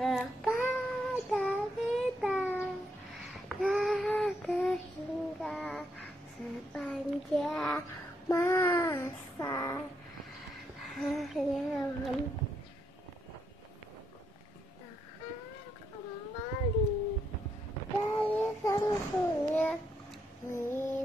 kepada kita ada hingga sepanjang masa hanya kembali dari sangsunya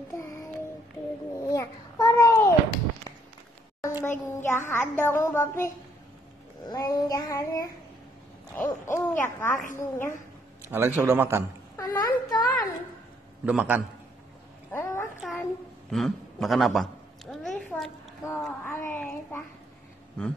dari dunia hore menjahat dong papi menjahatnya injak kakinya Alexa udah makan? nonton Udah makan? makan Hmm? Makan apa? beli foto Alexa Hmm?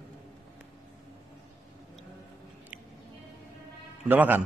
Udah makan?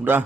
Udah.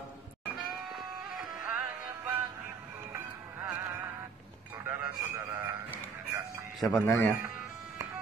Siapa nanya?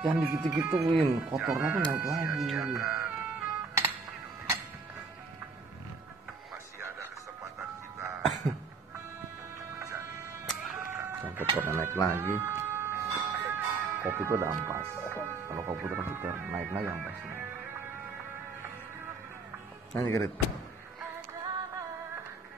Jangan digitu-gituin, kotornya tuh naik lagi. Yang kotornya naik lagi. Kopi itu ada ampas. Kalau komputer naik lagi ampasnya. Nanti Gerit.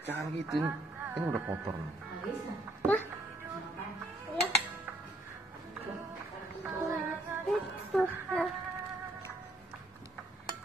Jangan gitu ini, ini udah kotor nih.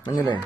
Deh.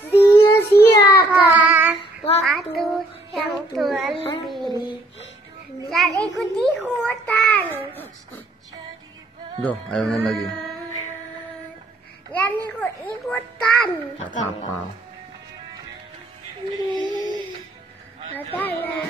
sia-siakan waktu yang Tuhan beri dan ikuti hutan Duh, ayo nyanyi lagi. dan ikut ikutan Gak apa-apa. ini adalah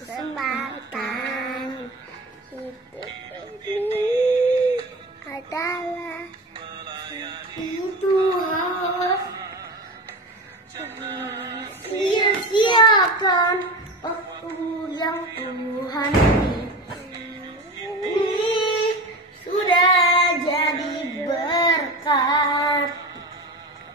kesempatan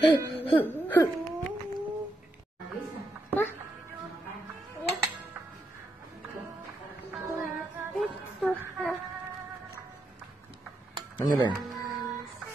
Deh.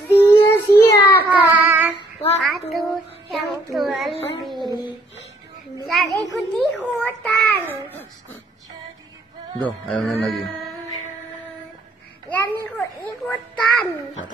Sia-siakan waktu yang Tuhan beri dan ikuti hutan Duh, ayo nyanyi lagi. dan ikut ikutan Gak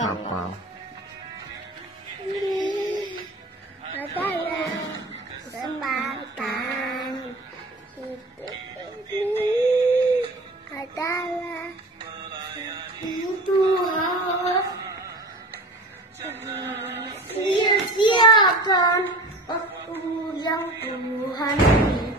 sia-siakan waktu yang Tuhan beri?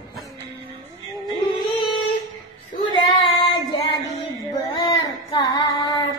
Sudah jadi berkat.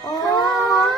Oh,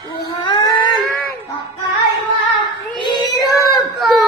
Tuhan, pakailah hidupku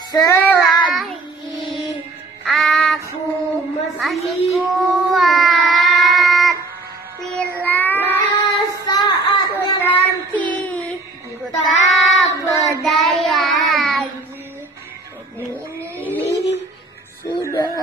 selagi aku masih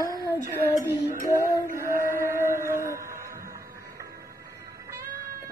sudah jadi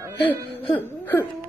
berkat.